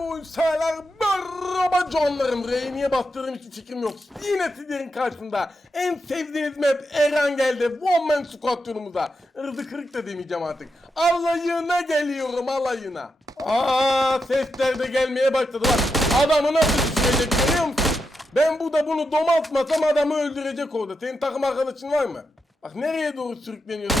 Oyun severler, merhaba canlarım. R'ye niye bastırdığım hiçbir fikrim yok. Yine sizlerin karşısında en sevdiğiniz map Eren geldi. One Man Squad turumuza. Irdı kırık da demeyeceğim artık. Alayına geliyorum alayına. Aa sesler de gelmeye başladı bak. Adamı nasıl düşürecek görüyor musun? Ben burada bunu domaltmasam adamı öldürecek orada. Senin takım arkadaşın var mı? Bak nereye doğru sürükleniyorsun?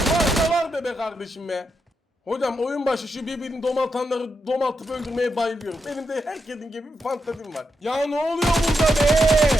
Varsa var be be kardeşim be. Hocam oyun başı şu birbirini domaltanları domaltıp öldürmeye bayılıyorum. Benim de herkesin gibi bir fantazim var. Ya ne oluyor burada be?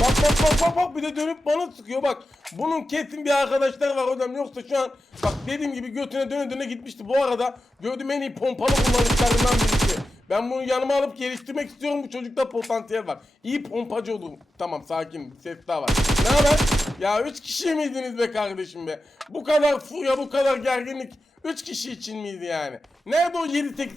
Bak bak bak bak bak bir de dönüp bana sıkıyor bak. Bunun kesin bir arkadaşları var hocam yoksa şu an bak dediğim gibi götüne döne döne gitmişti. Bu arada gördüğüm en iyi pompalı kullanışlarından birisi. Ben bunu yanıma alıp geliştirmek istiyorum. Bu çocukta potansiyel var. İyi pompacı olur. Tamam sakin. Ses daha var. Ne haber? Ya 3 kişi miydiniz be kardeşim be? Bu kadar furya, bu kadar gerginlik 3 kişi için miydi yani? Nerede o 7-8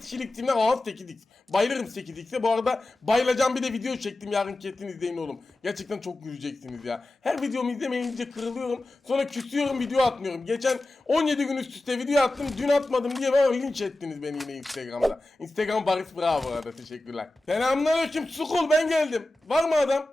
kişilik timler? Aa 8x. Bayılırım 8x'e. Bu arada bayılacağım bir de video çektim. Yarın kesin izleyin oğlum. Gerçekten çok güleceksiniz ya. Her videomu izlemeyince kırılıyorum. Sonra küsüyorum video atmıyorum. Geçen 17 gün üst üste video attım. Dün atmadım diye bana linç ettiniz beni yine Instagram'da. Instagram Barış Bravo arada. Teşekkürler. Selamünaleyküm Sukul ben geldim. Var mı adam?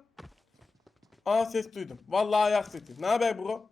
Aa ses duydum. Vallahi ayak sesi. Ne haber bro?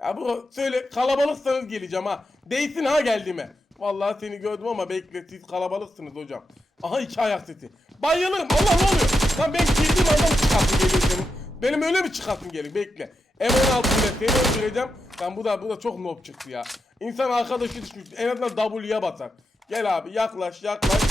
Ya bro söyle kalabalıksanız geleceğim ha. Değsin ha geldiğime. Vallahi seni gördüm ama bekle siz kalabalıksınız hocam. Aha iki ayak sesi. Bayılırım. Allah ne oluyor? Lan ben girdiğim anda mı çıkartın geliyor senin? Benim öyle mi çıkartın geliyor? Bekle. M16 ile seni öldüreceğim. Ben bu da bu da çok noob çıktı ya. İnsan arkadaşı düşmüş. En azından W'ye basar. Gel abi yaklaş yaklaş.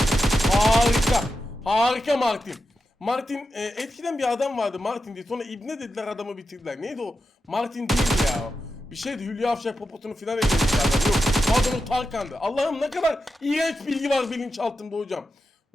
Harika. Harika Martin. Martin e, eskiden bir adam vardı Martin diye. Sonra İbne dediler adamı bitirdiler. Neydi o? Martin değil ya. Bir şeydi Hülya Avşar poposunu filan eklemişler. Yok. Pardon o Tarkan'dı. Allah'ım ne kadar iğrenç bilgi var bilinçaltımda hocam.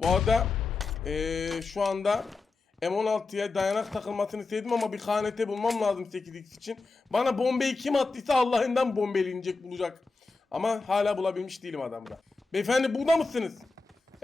Bu arada e, şu anda M16'ya dayanak takılmasını istedim ama bir KNT bulmam lazım 8x için. Bana bombeyi kim attıysa Allah'ından bombeleyecek bulacak. Ama hala bulabilmiş değilim adamda. Beyefendi burada mısınız?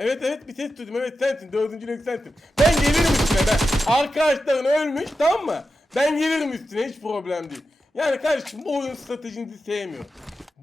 Evet evet bir ses duydum evet sensin dördüncü renk sensin. Ben gelirim üstüne ben. Arkadaşların ölmüş tamam mı? Ben gelirim üstüne hiç problem değil. Yani kardeşim bu oyun stratejinizi sevmiyorum.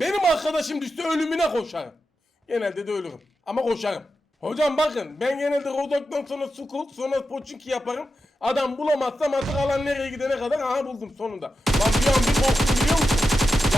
Benim arkadaşım düştü ölümüne koşarım. Genelde de ölürüm ama koşarım. Hocam bakın ben genelde Rodok'tan sonra Skull sonra Pochinki yaparım. Adam bulamazsam artık alan nereye gidene kadar aha buldum sonunda. Lan bir an bir korktum biliyor?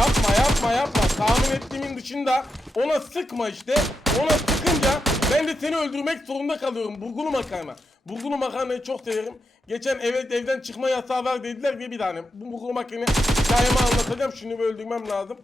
Yapma yapma yapma. Tahmin ettiğimin dışında ona sıkma işte. Ona sıkınca ben de seni öldürmek zorunda kalıyorum. Burgulu makarna. Burgulu makarnayı çok severim. Geçen evet evden çıkma yasağı var dediler diye bir tane. Bu burgulu makarnayı hikayemi anlatacağım. Şunu öldürmem lazım.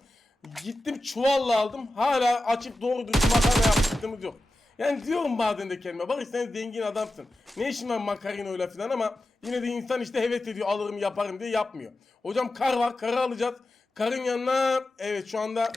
Gittim çuvalla aldım. Hala açıp doğru düzgün makarna yaptığımız yok. Yani diyorum bazen de kendime bak sen zengin adamsın. Ne işin var makarinoyla falan ama yine de insan işte heves ediyor alırım yaparım diye yapmıyor. Hocam kar var karı alacağız. Karın yanına evet şu anda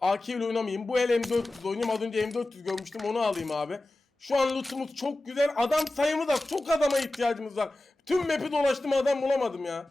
AK ile oynamayayım. Bu el M400 oynayayım. Az önce M400 görmüştüm onu alayım abi. Şu an lootumuz çok güzel. Adam sayımız az. Çok adama ihtiyacımız var. Tüm map'i dolaştım adam bulamadım ya.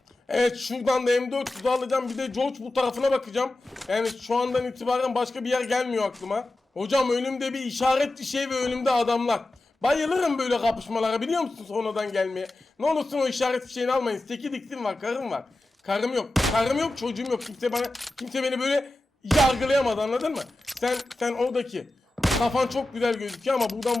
Evet şuradan da M400 alacağım. Bir de George bu tarafına bakacağım. Yani şu andan itibaren başka bir yer gelmiyor aklıma. Hocam önümde bir işaretli şey ve önümde adamlar. Bayılırım böyle kapışmalara biliyor musun sonradan gelmeye. Ne olursun o işaretli şeyini almayın. 8 x'im var karım var. Karım yok. Karım yok çocuğum yok. Kimse bana kimse beni böyle yargılayamadı anladın mı? Sen sen oradaki kafan çok güzel gözüküyor ama buradan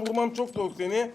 vurmam çok zor seni.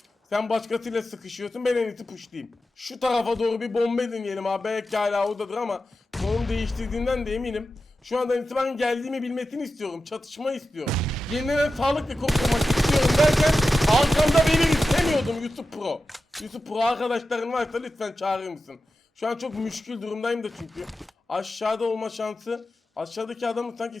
Sen başkasıyla sıkışıyorsun ben en iyisi pushlayayım. Şu tarafa doğru bir bomba deneyelim abi. Belki hala oradadır ama konum değiştirdiğinden de eminim. Şu andan itibaren geldiğimi bilmesini istiyorum. Çatışma istiyorum. Yeniden sağlıkla kurtulmak istiyorum derken arkamda beni istemiyordum YouTube Pro. YouTube Pro arkadaşların varsa lütfen çağırır mısın? Şu an çok müşkül durumdayım da çünkü. Aşağıda olma şansı. Aşağıdaki adamın sanki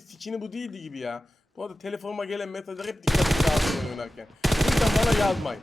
sikini bu değildi gibi ya. Bu arada telefonuma gelen mesajlar hep dikkatimi dağıtıyor oynarken. O yüzden bana yazmayın.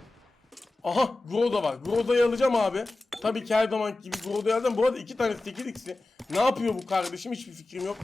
Aha Groza var. Groza'yı alacağım abi. Tabii ki her zaman gibi Groza'yı alacağım. Bu arada iki tane 8x'i. Ne yapıyor bu kardeşim hiçbir fikrim yok.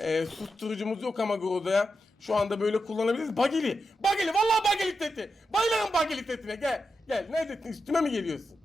Ee, susturucumuz yok ama Groza'ya. Şu anda böyle kullanabiliriz. Bagili. Bagili. Vallahi Bagili teti. Bayılırım Bagili tetine. Gel. Gel. Neredesin? Üstüme mi geliyorsun?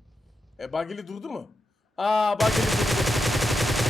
E Bagili durdu mu? Aa durdu.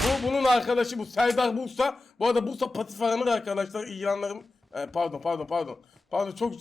Bu bunun arkadaşı bu Serdar Bursa. Bu arada Bursa Patifaranır arkadaşlar. İlanlarım. E, pardon pardon pardon. Pardon çok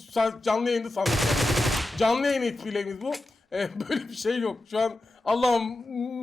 canlı yayında sandım. Canlı yayın etkilerimiz bu. E, böyle bir şey yok. Şu an Allah'ım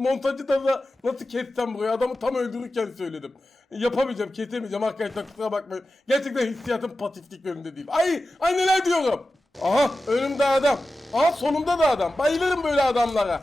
montajı da nasıl kessem buraya adamı tam öldürürken söyledim. Yapamayacağım, kesemeyeceğim arkadaşlar kusura bakmayın. Gerçekten hissiyatım patiflik önünde değil. Ay, ay neler diyorum. Aha önümde adam. Aha solumda da adam. Bayılırım böyle adamlara.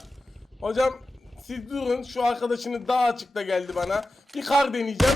Hocam siz durun. Şu arkadaşını daha açıkta geldi bana. Bir kar deneyeceğim.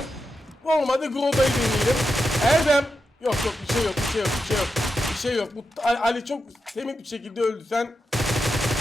Olmadı Groda'yı deneyelim. Erdem. Yok yok bir şey yok bir şey yok bir şey yok. Bir şey yok. Bu Ali- çok temiz bir şekilde öldü. Sen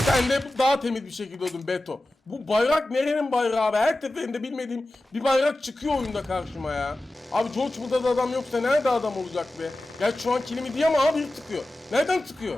sen de daha temiz bir şekilde öldün Beto. Bu bayrak nerenin bayrağı abi? Her seferinde bilmediğim bir bayrak çıkıyor oyunda karşıma ya. Abi George burada da adam yoksa nerede adam olacak be? Gerçi şu an kilimi diye ama abi çıkıyor. Nereden çıkıyor?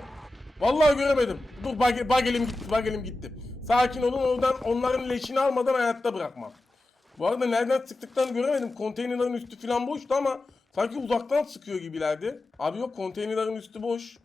Vallahi göremedim. Dur bag, bagelim gitti, bagelim gitti. Sakin olun oradan onların leşini almadan hayatta bırakmam. Bu arada nereden sıktıklarını göremedim. Konteynerlerin üstü falan boştu ama sanki uzaktan sıkıyor gibilerdi. Abi yok konteynerlerin üstü boş.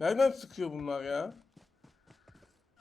Nereden sıkıyor bunlar ya?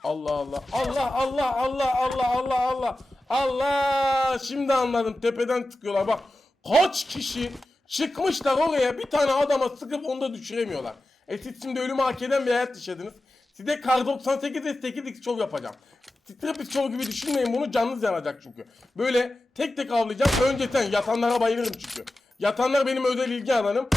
Allah Allah. Allah Allah Allah Allah Allah Allah. Allah. Şimdi anladım. Tepeden tıkıyorlar. Bak kaç kişi çıkmışlar oraya bir tane adama sıkıp onu da düşüremiyorlar. E siz şimdi ölümü hak eden bir hayat yaşadınız. Size Kar 98 ve 8x show yapacağım. Striptease show gibi düşünmeyin bunu canınız yanacak çünkü. Böyle tek tek avlayacağım. Önce sen yatanlara bayılırım çünkü. Yatanlar benim özel ilgi alanım.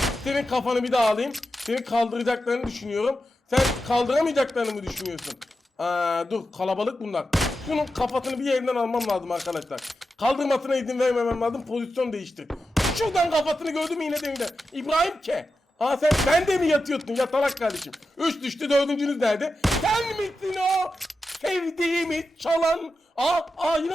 Senin kafanı bir daha alayım. Seni kaldıracaklarını düşünüyorum. Sen kaldıramayacaklarını mı düşünüyorsun? Aa, dur kalabalık bunlar. Şunun kafasını bir yerinden almam lazım arkadaşlar. Kaldırmasına izin vermemem lazım. Pozisyon değiştir. Şuradan kafasını gördüm yine denide. İbrahim K. Aa sen, sen de mi yatıyorsun yatalak kardeşim? Üç düştü dördüncünüz nerede? Sen misin o? Sevdiğimi çalan. Aa, aa yine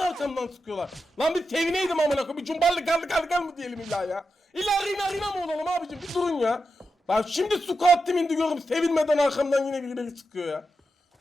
arkamdan sıkıyorlar. Lan bir sevineydim amına koyayım. Bir cumballı kaldı kaldı kaldı mı diyelim illa ya. İlla arina arina mı olalım abicim bir durun ya. Ben şimdi su attım indi diyorum sevinmeden arkamdan yine birileri sıkıyor ya.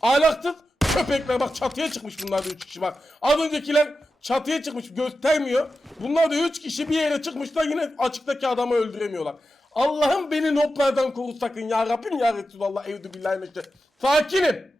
Ahlaksız köpekler bak çatıya çıkmış bunlar da 3 kişi bak. Az öncekiler çatıya çıkmış göstermiyor. Bunlar da 3 kişi bir yere çıkmışlar yine açıktaki adamı öldüremiyorlar. Allah'ım beni noplardan koru sakın ya Rabbim ya Resulallah evde billahi meşte. Sakinim.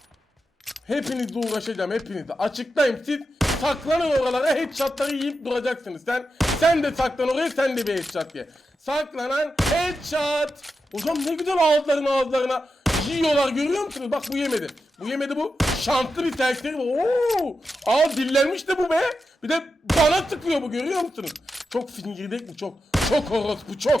Hepinizle uğraşacağım hepinizle. Açıktayım siz saklanın oralara headshotları yiyip duracaksınız. Sen sen de saklan oraya sen de bir headshot ye. Saklanan headshot. Hocam ne güzel ağızlarına ağızlarına yiyorlar görüyor musunuz? Bak bu yemedi. Bu yemedi bu. Şanslı bir tersleri bu. Oo! Aa dillenmiş de bu be. Bir de bana tıkıyor bu görüyor musunuz? Çok fingirdek bu çok. Çok horoz bu çok.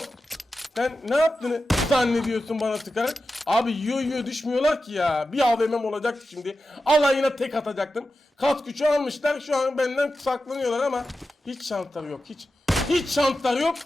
Sen ne yaptığını zannediyorsun bana sıkarak? Abi yiyor yiyor düşmüyorlar ki ya. Bir AVM'm olacak şimdi. Alayına tek atacaktım. Kat gücü almışlar. Şu an benden saklanıyorlar ama hiç şansları yok. Hiç hiç şansları yok.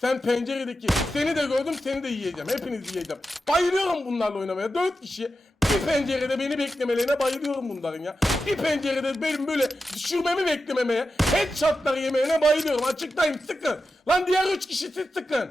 Sen penceredeki seni de gördüm seni de yiyeceğim. Hepinizi yiyeceğim. Bayılıyorum bunlarla oynamaya. Dört kişi bir pencerede beni beklemelerine bayılıyorum bunların ya. Bir pencerede benim böyle düşürmemi beklememeye, headshotları yemeyene bayılıyorum. Açıktayım sıkın. Lan diğer üç kişi siz sıkın.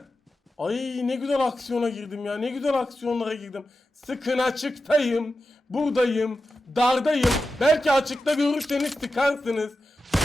Ay ne güzel aksiyona girdim ya. Ne güzel aksiyonlara girdim. Sıkın açıktayım. Buradayım. Dardayım. Belki açıkta görürseniz sıkarsınız.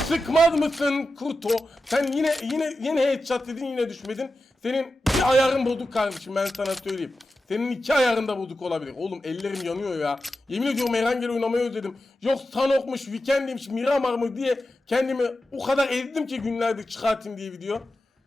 Sıkmaz mısın Kurto? Sen yine yine yine headshot dedin yine düşmedin. Senin bir ayarın bozuk kardeşim ben sana söyleyeyim. Senin iki ayarın da bozuk olabilir. Oğlum ellerim yanıyor ya. Yemin ediyorum Erangel oynamayı özledim. Yok Sanok'muş, Weekend'miş, Miramar mı diye kendimi o kadar ezdim ki günlerdir çıkartayım diye video.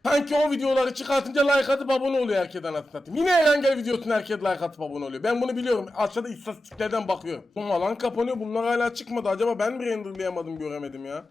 Sanki o videoları çıkartınca like atıp abone oluyor herkes anasını satayım. Yine Erangel videosuna herkes like atıp abone oluyor. Ben bunu biliyorum. Aşağıda istatistiklerden bakıyorum. Bu alan kapanıyor. Bunlar hala çıkmadı. Acaba ben mi renderlayamadım göremedim ya.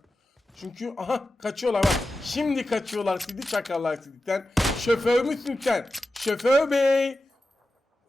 Çünkü aha kaçıyorlar bak. Şimdi kaçıyorlar sizi çakarlar sizi. Sen şoför müsün sen? Şoför bey.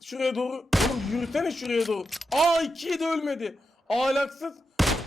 Şuraya doğru. Oğlum yürüsene şuraya doğru. Aa ikiye de ölmedi. Ahlaksız.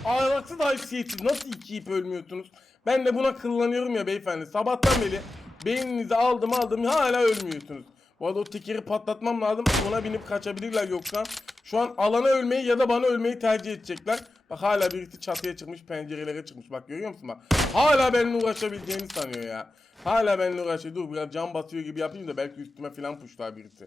Ahlaksız haysiyetsiz. Nasıl iki ip ölmüyorsunuz? Ben de buna kıllanıyorum ya beyefendi. Sabahtan beri beyninizi aldım aldım hala ölmüyorsunuz. Bu arada o tekeri patlatmam lazım. Ona binip kaçabilirler yoksa. Şu an alana ölmeyi ya da bana ölmeyi tercih edecekler. Bak hala birisi çatıya çıkmış pencerelere çıkmış. Bak görüyor musun bak. Hala benimle uğraşabileceğini sanıyor ya. Hala benimle uğraşıyor. Dur biraz can basıyor gibi yapayım da belki üstüme falan puşlar birisi.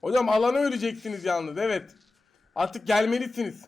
Hocam alana öleceksiniz yalnız evet. Artık gelmelisiniz.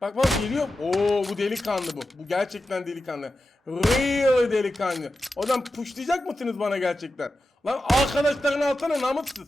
Bak bak geliyor. Oo bu delikanlı bu. Bu gerçekten delikanlı. Real delikanlı. Hocam pushlayacak mısınız bana gerçekten? Lan arkadaşlarını alsana namussuz.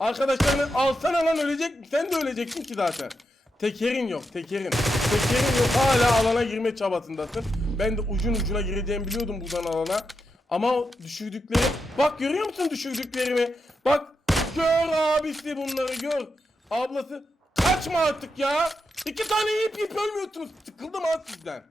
Arkadaşlarını alsana lan ölecek. Sen de öleceksin ki zaten. Tekerin yok tekerin. Tekerin yok hala alana girme çabasındasın. Ben de ucun ucuna gireceğimi biliyordum buradan alana. Ama o düşürdükleri... Bak görüyor musun düşürdüklerimi? Bak gör abisi bunları gör. Ablası kaçma artık ya. İki tane yiyip yiyip ölmüyorsunuz. Sıkıldım ha sizden.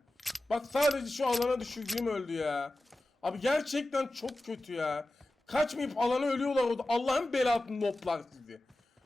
Bak sadece şu alana düşürdüğüm öldü ya. Abi gerçekten çok kötü ya. Kaçmayıp alana ölüyorlar orada. Allah'ın belasını noplar sizi.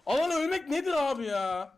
Alana ölmek nedir abi ya?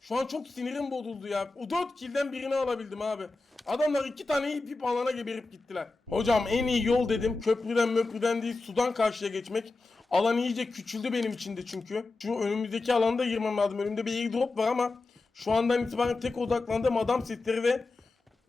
Şu an çok sinirim bozuldu ya. O 4 kilden birini alabildim abi. Adamlar iki tane ip alana geberip gittiler. Hocam en iyi yol dedim. Köprüden möprüden değil sudan karşıya geçmek. Alan iyice küçüldü benim içinde çünkü. Şu önümüzdeki alanda girmem lazım. Önümde bir airdrop var ama şu andan itibaren tek odaklandığım adam setleri ve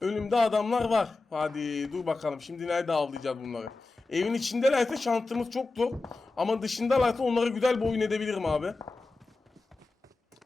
önümde adamlar var. Hadi dur bakalım şimdi nerede avlayacağız bunları. Evin içindelerse şansımız çok zor. Ama dışındalarsa onlara güzel bir oyun edebilirim abi.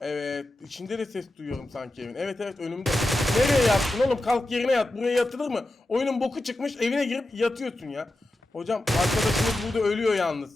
Evet. içinde de ses duyuyorum sanki evin. Evet evet önümde. Nereye yattın oğlum? Kalk yerine yat. Buraya yatılır mı? Oyunun boku çıkmış. Evine girip yatıyorsun ya. Hocam arkadaşımız burada ölüyor yalnız.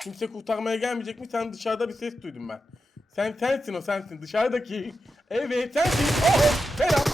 Kimse kurtarmaya gelmeyecek mi? Sen dışarıda bir ses duydum ben. Sen sensin o sensin. Dışarıdaki. Evet sensin. Oh selam.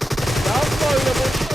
Yapma öyle boş.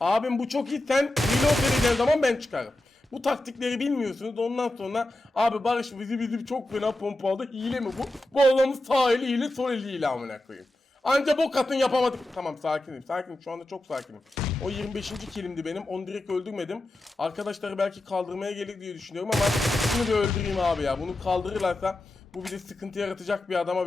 Abim bu çok iyi. Sen reload edeceğin zaman ben çıkarım. Bu taktikleri bilmiyorsunuz. Ondan sonra abi Barış bizi bizi çok fena pompaladı. Hile mi bu? Bu adamın sağ eli hile sol eli hile amına koyayım. Anca bok atın yapamadık. Tamam sakinim sakinim şu anda çok sakinim. O 25. kilimdi benim. Onu direkt öldürmedim. Arkadaşları belki kaldırmaya gelir diye düşünüyorum ama şunu bir öldüreyim abi ya. Bunu kaldırırlarsa bu bize sıkıntı yaratacak bir adama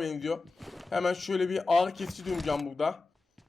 benziyor. Hemen şöyle bir ağır kesici döneceğim burada.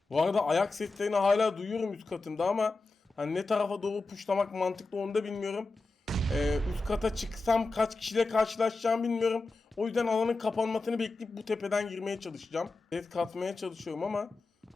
Bu arada ayak seslerini hala duyuyorum üst katımda ama hani ne tarafa doğru puşlamak mantıklı onu da bilmiyorum. Ee, üst kata çıksam kaç kişiyle karşılaşacağım bilmiyorum. O yüzden alanın kapanmasını bekleyip bu tepeden girmeye çalışacağım. Ses katmaya çalışıyorum ama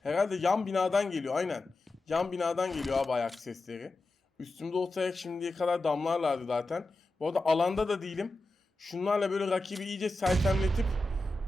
herhalde yan binadan geliyor aynen. Yan binadan geliyor abi ayak sesleri. Üstümde olsa şimdiye kadar damlarlardı zaten. Bu arada alanda da değilim. Şunlarla böyle rakibi iyice sersemletip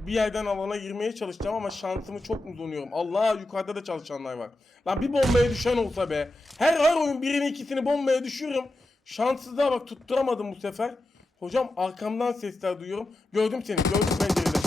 bir yerden alana girmeye çalışacağım ama şansımı çok mu zonuyorum? Allah yukarıda da çalışanlar var. Lan bir bombaya düşen olsa be. Her her oyun birini ikisini bombaya düşüyorum. Şanssızlığa bak tutturamadım bu sefer. Hocam arkamdan sesler duyuyorum. Gördüm seni gördüm pencerede.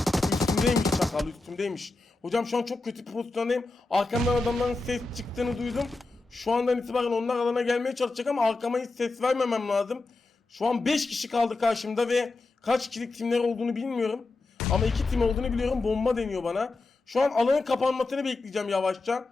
Üstümdeymiş çakal üstümdeymiş. Hocam şu an çok kötü bir pozisyondayım. Arkamdan adamların ses çıktığını duydum. Şu andan itibaren onlar alana gelmeye çalışacak ama arkama hiç ses vermemem lazım. Şu an 5 kişi kaldı karşımda ve kaç kişilik timler olduğunu bilmiyorum. Ama iki tim olduğunu biliyorum. Bomba deniyor bana. Şu an alanın kapanmasını bekleyeceğim yavaşça.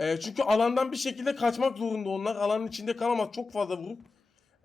Ee, çünkü alandan bir şekilde kaçmak zorunda onlar. Alanın içinde kalamaz. Çok fazla vurup.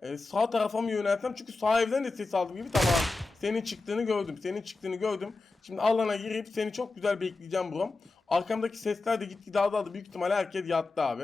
Ee, sağ tarafa mı yönelsem? Çünkü sağ evden de ses aldım gibi. Tamam. Senin çıktığını gördüm. Senin çıktığını gördüm. Şimdi alana girip seni çok güzel bekleyeceğim buram. Arkamdaki sesler de gitgide azaldı. Büyük ihtimalle herkes yattı abi.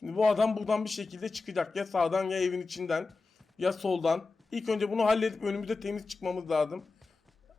Şimdi bu adam buradan bir şekilde çıkacak. Ya sağdan ya evin içinden. Ya soldan. İlk önce bunu halledip önümüzde temiz çıkmamız lazım.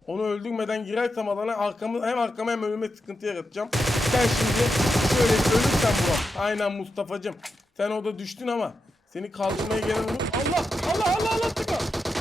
Onu öldürmeden girersem alana arkamı hem arkama hem önüme sıkıntı yaratacağım. Sen şimdi şöyle ölürsen bu. Aynen Mustafa'cım. Sen orada düştün ama seni kaldırmaya gelen olur. Allah Allah Allah Allah tıka.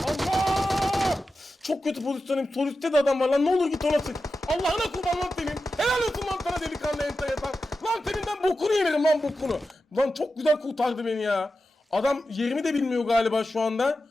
Allah. Çok kötü pozisyonum. Sol de adam var lan. Ne olur git ona sık. Allah'ına kurban lan senin. Helal olsun lan sana delikanlı enteresan. Lan senin ben bokunu yemedim lan bokunu. Lan çok güzel kurtardı beni ya. Adam yerimi de bilmiyor galiba şu anda.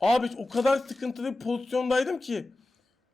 Abi o kadar sıkıntılı bir pozisyondaydım ki.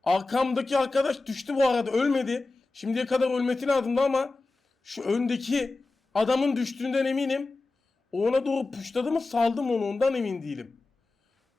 Arkamdaki arkadaş düştü bu arada ölmedi. Şimdiye kadar ölmesi lazımdı ama şu öndeki adamın düştüğünden eminim. Ona doğru puşladı mı saldı mı onu ondan emin değilim.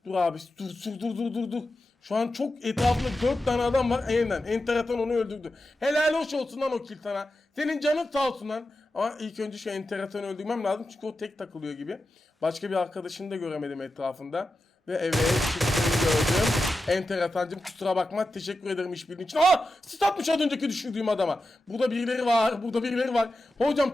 Dur abi dur dur dur dur dur dur. Şu an çok etrafında dört tane adam var. Aynen enteresan onu öldürdü. Helal hoş olsun lan o kill sana. Senin canın sağ olsun lan. Ama ilk önce şu enteresanı öldürmem lazım çünkü o tek takılıyor gibi. Başka bir arkadaşını da göremedim etrafında. Ve eve çıktığını gördüm. Enteresancım kusura bakma. Teşekkür ederim işbirliği için. Aa! Sis atmış az önceki düşürdüğüm adama. Burada birileri var. Burada birileri var. Hocam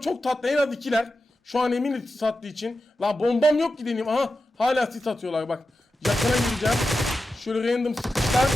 çok tatlı en az ikiler. Şu an eminim sis attığı için. Lan bombam yok ki deneyim. Aha hala sis atıyorlar bak. Yakına gireceğim. Şöyle random sıkışlar.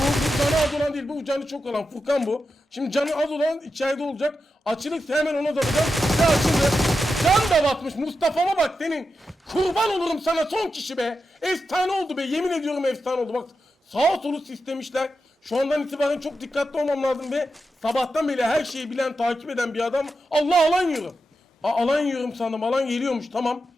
Bu, bu canı az olan değil. Bu canı çok olan. Furkan bu. Şimdi canı az olan içeride olacak. Açılırsa hemen ona dalacağım. Ve açıldı. Can da batmış. Mustafa'ma bak senin. Kurban olurum sana son kişi be. Efsane oldu be. Yemin ediyorum efsane oldu. Bak sağa solu sistemişler. Şu andan itibaren çok dikkatli olmam lazım ve sabahtan beri her şeyi bilen, takip eden bir adam. Allah alan yiyorum. A, alan yiyorum sandım. Alan geliyormuş tamam.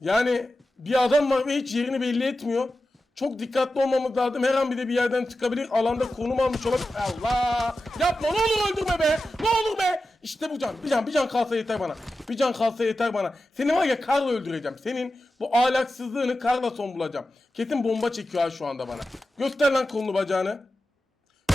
Yani bir adam var ve hiç yerini belli etmiyor. Çok dikkatli olmamız lazım. Her an bir de bir yerden çıkabilir. Alanda konum almış olabilir. Allah! Yapma ne olur öldürme be. Ne olur be. İşte bu can. Bir can bir can kalsa yeter bana. Bir can kalsa yeter bana. Seni var ya karla öldüreceğim. Senin bu ahlaksızlığını karla son bulacağım. Kesin bomba çekiyor ha şu anda bana. Göster lan kolunu bacağını.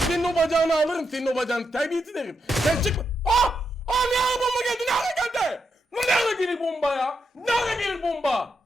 Senin o bacağını alırım senin o bacağını. Terbiyesiz herif. Sen çıkma. Ah! Ah ne ara bomba geldi? Ne ara geldi? Ne ara gelir bomba ya? Ne ara gelir bomba?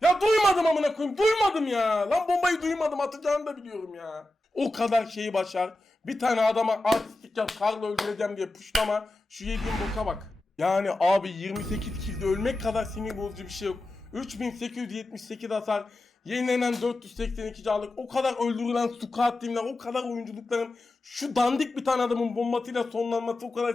Ya duymadım amına koyayım. Duymadım ya. Lan bombayı duymadım. Atacağını da biliyorum ya. O kadar şeyi başar. Bir tane adama artistik yap. Karla öldüreceğim diye puşlama. Şu yediğin boka bak. Yani abi 28 kilde ölmek kadar sinir bozucu bir şey yok. 3878 hasar. Yenilenen 482 canlık. O kadar öldürülen squad teamler. O kadar oyunculukların. Şu dandik bir tane adamın bombasıyla sonlanması o kadar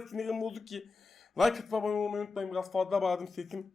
sinirim bozuk ki. Like atıp abone olmayı unutmayın. Biraz fazla bağırdım sesim.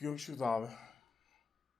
Görüşürüz abi.